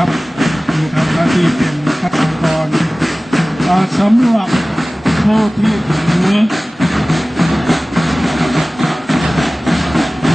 นะครับมีทำหน้าที่เป็นคัดกรองอ่าสำหรับผู้ที่ถือ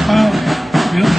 เป้าเยอะ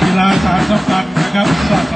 กีฬาสารสัมพันธ์นะครับ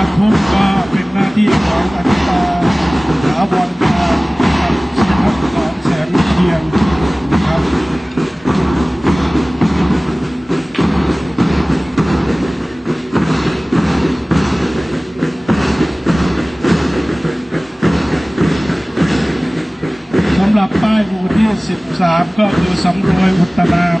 หรับป้ายหมู่ที่ 13 ก็คือสำรวยอุตนาม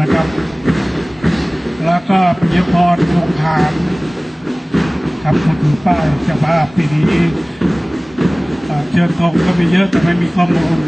นะครับ แล้วก็ปิยพรวงหารครับคนถือป้ายจะภาปีนี้เชิญธงก็มีเยอะแต่ไม่มีข้อมูล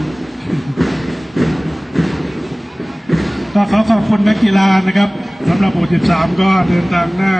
ก็ขอขอบคุณนักกีฬานะครับสำหรับหมู่13 ก็เดินทางหน้า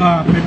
ก็เป็น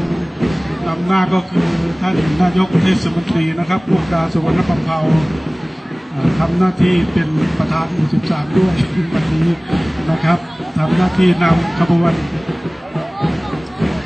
นำหน้าก็คือท่านนายกเทศมนตรีนะครับพวกดาสุวรรณประภา อ่าทำหน้าที่เป็นประธานหมู่13ด้วยวันนี้นะครับทำหน้าที่นำขบวน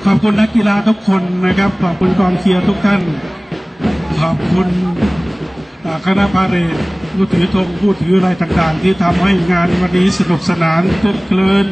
ขอบคุณนักกีฬาทุกคนนะครับ ขอบคุณกองเชียร์ทุกท่าน ขอบคุณคณะพาเรดผู้ถือธงผู้ถืออะไรต่างๆ ที่ทำให้งานวันนี้สนุกสนานเพลิดเพลิน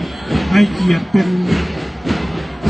ให้เกียรติเป็น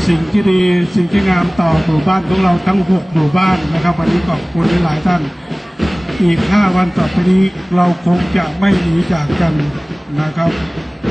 สิ่งที่ดีสิ่งที่งามต่อหมู่บ้านของเราทั้งหกหมู่บ้านนะครับ วันนี้ขอบคุณหลายๆท่าน อีกห้าวันต่อไปนี้เราคงจะไม่หนีจากกันนะครับ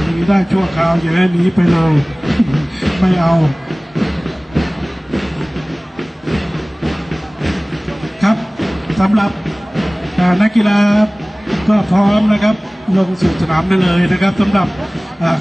หนีได้ชั่วคราวอย่าให้หนีไปเลย ไม่เอา ครับสำหรับนักกีฬาก็พร้อมนะครับลงสู่สนามได้เลยนะครับสำหรับ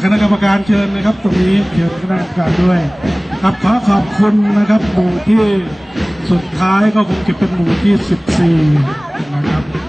คณะกรรมการเชิญนะครับ ตรงนี้เชิญคณะกรรมการด้วย ครับขอขอบคุณนะครับหมู่ที่ สุดท้ายก็คงจะเป็นหมู่ที่ 14 นะครับ